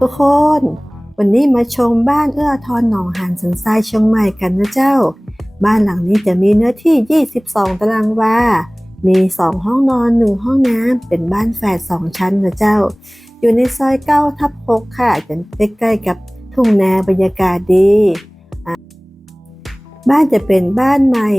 ทุกคน วันนี้มาชมบ้านเอื้อทอนหนองหานสันทรายเชียงใหม่กันนะเจ้า บ้านหลังนี้จะมีเนื้อที่ 22 ตารางวา มี 2 ห้องนอน 1 ห้องน้ำ เป็นบ้านแฝด2 ชั้นนะเจ้า อยู่ในซอย 9 ทับ 6 ค่ะจะใกล้ๆกับทุ่งนาบรรยากาศดี บ้านจะเป็นบ้านใหม่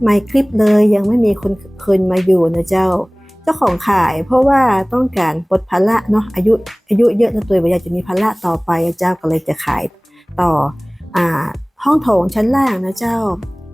ใหม่คลิปเลยยังไม่มีคนเคยมาอยู่นะเจ้า จ้าของขายเพราะว่าต้องการปลดภาระเนาะอายุอายุเยอะแล้วตัวอยากจะมีภาระต่อไปเจ้าก็เลยจะขายต่ออ่าห้องโถงชั้นล่างนะเจ้า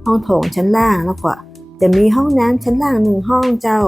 ห้องโถงชั้นล่างแล้วก็จะมีห้องน้ำชั้นล่างหนึ่งห้องเจ้า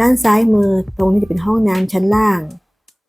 ด้านซ้ายมือตรงนี้จะเป็นห้องน้ำชั้นล่าง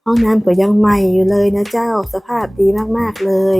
ห้องน้ำก็ยังใหม่อยู่เลยนะเจ้าสภาพดีมากๆเลย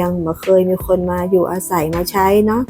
ยังไม่เคยมีคนมาอยู่อาศัยมาใช้เนาะ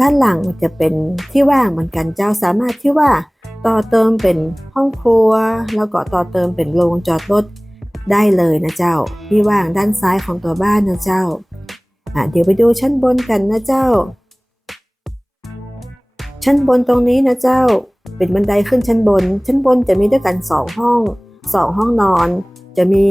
ด้านหลังจะเป็นที่ว่างเหมือนกันเจ้าสามารถที่ว่า ต่อเติมเป็นห้องครัว แล้วก็ต่อเติมเป็นโรงจอดรถได้เลยนะเจ้า ที่ว่างด้านซ้ายของตัวบ้านนะเจ้าอะเดี๋ยวไปดูชั้นบนกันนะเจ้า ชั้นบนตรงนี้นะเจ้า เป็นบันไดขึ้นชั้นบน ชั้นบนจะมีด้วยกันสองห้องสองห้องนอน จะมี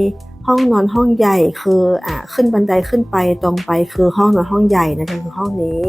ห้องนอนห้องใหญ่คืออ่าขึ้นบันไดขึ้นไปตรงไปคือห้องนอนห้องใหญ่นะเจ้าคือห้องนี้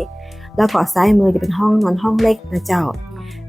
แล้วก็ซ้ายมือจะเป็นห้องนอนห้องเล็กนะเจ้า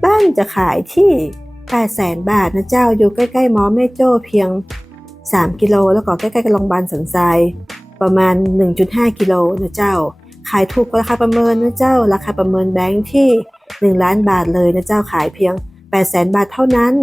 บ้านจะขายที่8แสนบาทนะเจ้าอยู่ใกล้ๆมอแม่โจ้เพียง 3 กิโล แล้วก็ใกล้ๆกับโรงพยาบาลสันทรายประมาณ 1.5 กิโลนะเจ้า ขายถูกกว่าราคาประเมินนะเจ้า ราคาประเมินแบงค์ที่ 1 ล้านบาทเลยนะเจ้าขายเพียง 8 0แสนบาทเท่านั้น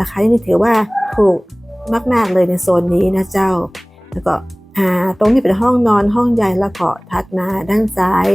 ราคานี่ถือว่าถูกมากๆเลยในโซนนี้นะเจ้า แล้วก็ตรงนี้เป็นห้องนอนห้องใหญ่แล้วก็ถัดมาด้านซ้าย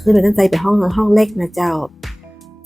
คือด้านซ้ายเป็นห้องนอนห้องเล็กนะเจ้า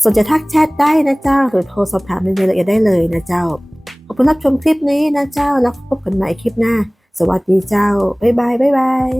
สนใจทักแชทได้นะเจ้า หรือโทรสอบถามในรายละเอียดได้เลยนะเจ้า ขอบคุณรับชมคลิปนี้นะเจ้า แล้วพบกันใหม่คลิปหน้า สวัสดีเจ้า บ๊ายบาย บ๊ายบาย